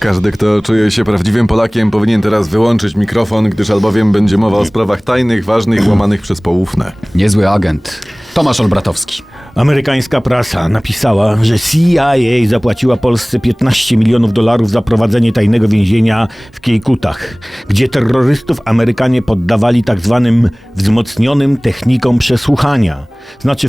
Każdy, kto czuje się prawdziwym Polakiem, powinien teraz wyłączyć mikrofon, gdyż albowiem będzie mowa o sprawach tajnych, ważnych, łamanych przez poufne. Niezły agent. Tomasz Olbratowski. Amerykańska prasa napisała, że CIA zapłaciła Polsce 15 milionów dolarów za prowadzenie tajnego więzienia w Kiejkutach, gdzie terrorystów Amerykanie poddawali tak zwanym wzmocnionym technikom przesłuchania. Znaczy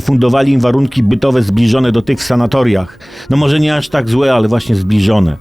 fundowali im warunki bytowe zbliżone do tych w sanatoriach. No może nie aż tak złe, ale właśnie zbliżone.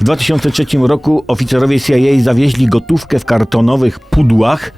W 2003 roku oficerowie CIA zawieźli gotówkę w kartonowych pudłach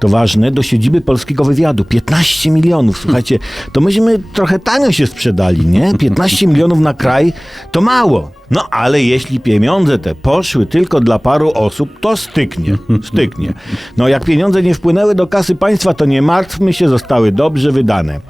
to ważne, do siedziby polskiego wywiadu. 15 milionów, słuchajcie, to myśmy trochę tanio się sprzedali, nie? 15 milionów na kraj to mało. No ale jeśli pieniądze te poszły tylko dla paru osób, to styknie, styknie. No jak pieniądze nie wpłynęły do kasy państwa, to nie martwmy się, zostały dobrze wydane.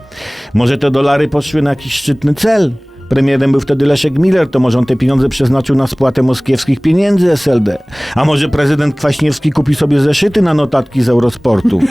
Może te dolary poszły na jakiś szczytny cel? Premierem był wtedy Leszek Miller, to może on te pieniądze przeznaczył na spłatę moskiewskich pieniędzy SLD. A może prezydent Kwaśniewski kupi sobie zeszyty na notatki z Eurosportu.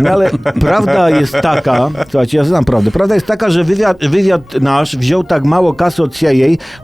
No ale prawda jest taka, słuchajcie, ja znam prawdę, prawda jest taka, że wywiad, wywiad nasz wziął tak mało kasy od CIA,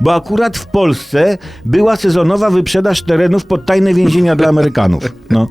bo akurat w Polsce była sezonowa wyprzedaż terenów pod tajne więzienia dla Amerykanów. No.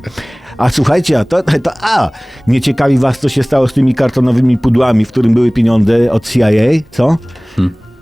A słuchajcie, a to, to a, nie ciekawi was, co się stało z tymi kartonowymi pudłami, w którym były pieniądze od CIA, co?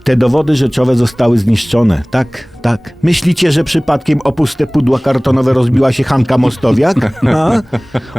Te dowody rzeczowe zostały zniszczone. Tak, tak. Myślicie, że przypadkiem o puste pudła kartonowe rozbiła się Hanka Mostowiak? A?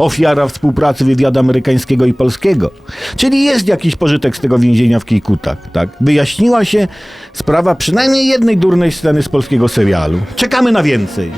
Ofiara współpracy wywiadu amerykańskiego i polskiego. Czyli jest jakiś pożytek z tego więzienia w Kijkutach, tak? Wyjaśniła się sprawa przynajmniej jednej durnej sceny z polskiego serialu. Czekamy na więcej.